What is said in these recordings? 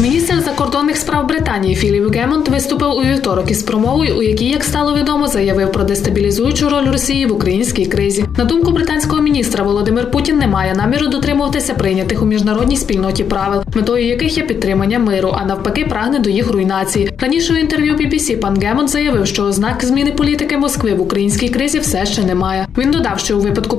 Міністр закордонних справ Британії Філіп Гемонт виступив у вівторок із промовою, у якій, як стало відомо, заявив про дестабілізуючу роль Росії в українській кризі. На думку британського міністра, Володимир Путін не має наміру дотримуватися прийнятих у міжнародній спільноті правил, метою яких є підтримання миру, а навпаки, прагне до їх руйнації. Раніше у інтерв'ю BBC пан Гемонт заявив, що ознак зміни політики Москви в українській кризі все ще немає. Він додав, що у випадку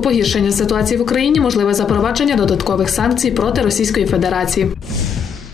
погіршення ситуації в Україні можливе запровадження додаткових санкцій проти Російської Федерації.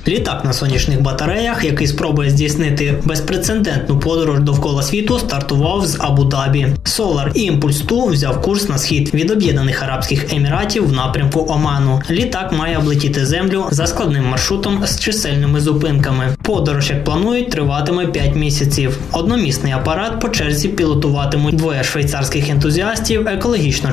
Літак на сонячних батареях, який спробує здійснити безпрецедентну подорож довкола світу, стартував з Абу-Дабі. Solar Impulse 2 взяв курс на схід від Об'єднаних Арабських Еміратів в напрямку Оману. Літак має облетіти землю за складним маршрутом з чисельними зупинками. Подорож, як планують, триватиме 5 місяців. Одномісний апарат по черзі пілотуватимуть двоє швейцарських ентузіастів екологічно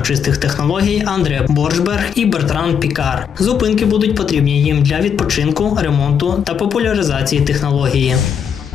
чистих технологій Андре Боршберг і Бертран Пікар. Зупинки будуть потрібні їм для відпочинку, ремонту та популяризації технології.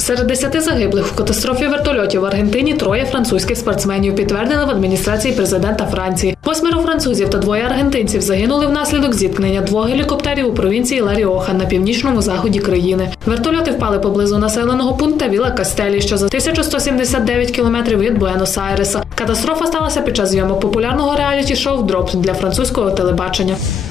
Серед десяти загиблих в катастрофі вертольотів в Аргентині троє французьких спортсменів підтвердили в адміністрації президента Франції. Восьмеро французів та двоє аргентинців загинули внаслідок зіткнення двох гелікоптерів у провінції Ларіоха на північному заході країни. Вертольоти впали поблизу населеного пункту Віла Кастелі, що за 1179 кілометрів від Буенос-Айреса. Катастрофа сталася під час зйомок популярного реаліті-шоу «Дроп» для французького телебачення.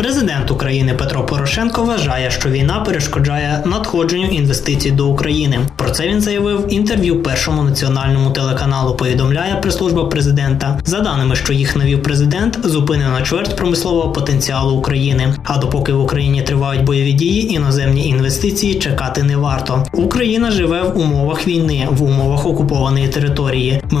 Президент України Петро Порошенко вважає, що війна перешкоджає надходженню інвестицій до України. Про це він заявив в інтерв'ю першому національному телеканалу. Повідомляє прес-служба президента. За даними, що їх навів президент, зупинено чверть промислового потенціалу України. А допоки в Україні тривають бойові дії, іноземні інвестиції чекати не варто. Україна живе в умовах війни, в умовах окупованої території. Ми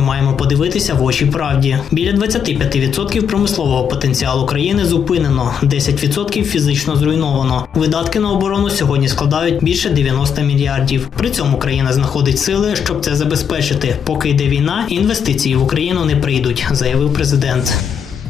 маємо подивитися в очі правді. Біля 25% промислового потенціалу країни зупинено. 10% фізично зруйновано. Видатки на оборону сьогодні складають більше 90 мільярдів. При цьому країна знаходить сили, щоб це забезпечити. Поки йде війна, інвестиції в Україну не прийдуть, заявив президент.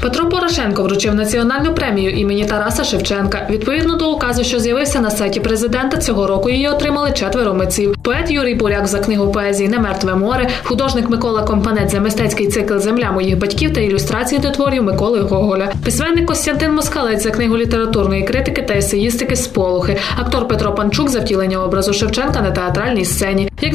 Петро Порошенко вручив національну премію імені Тараса Шевченка. Відповідно до указу, що з'явився на сайті президента, цього року її отримали четверо митців. Поет Юрій Буряк за книгу поезії Немертве море, художник Микола Компанець за мистецький цикл Земля моїх батьків та ілюстрації до творів Миколи Гоголя. Письменник Костянтин Москалець за книгу літературної критики та есеїстики Сполохи. Актор Петро Панчук за втілення образу Шевченка на театральній сцені. Як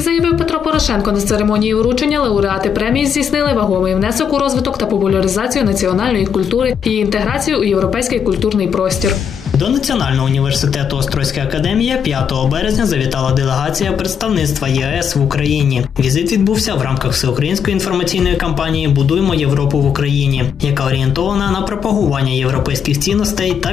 заявив Петро Порошенко на церемонії вручення, лауреати премії здійснили вагомий внесок у розвиток та популяризацію національної культури і інтеграцію у європейський культурний простір. До Національного університету Острозька академія 5 березня завітала делегація представництва ЄС в Україні. Візит відбувся в рамках всеукраїнської інформаційної кампанії Будуймо Європу в Україні, яка орієнтована на пропагування європейських цінностей та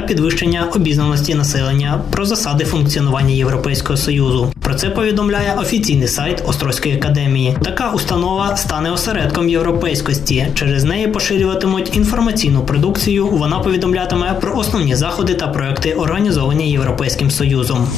підвищення обізнаності населення про засади функціонування Європейського союзу. Про це повідомляє офіційний сайт Острозької академії. Така установа стане осередком європейськості. Через неї поширюватимуть інформаційну продукцію. Вона повідомлятиме про основні заходи та проекти, організовані Європейським Союзом.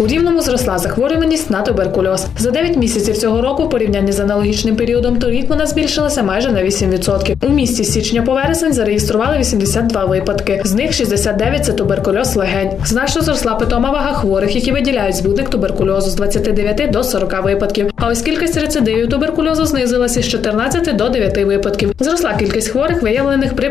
У рівному зросла захворюваність на туберкульоз. За 9 місяців цього року, в порівнянні з аналогічним періодом торік, вона збільшилася майже на 8%. У місті січня по вересень зареєстрували 82 випадки. З них 69 – це туберкульоз легень. Значно зросла питома вага хворих, які виділяють збудник туберкульозу з 29 до 40 випадків. А ось кількість рецидивів туберкульозу знизилася з 14 до 9 випадків. Зросла кількість хворих, виявлених при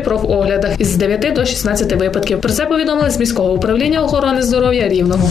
профоглядах із 9 до 16 випадків. Про це повідомили з міського управління охорони здоров'я рівного.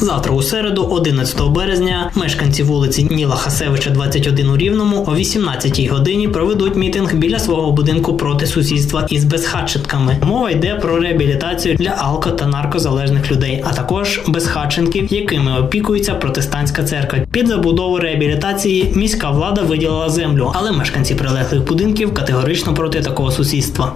Завтра у середу, 11 березня, мешканці вулиці Ніла Хасевича, 21 у Рівному, о 18 годині проведуть мітинг біля свого будинку проти сусідства із безхатченками. Мова йде про реабілітацію для алко та наркозалежних людей, а також безхатченків, якими опікується протестантська церква. Під забудову реабілітації міська влада виділила землю, але мешканці прилеглих будинків категорично проти такого сусідства.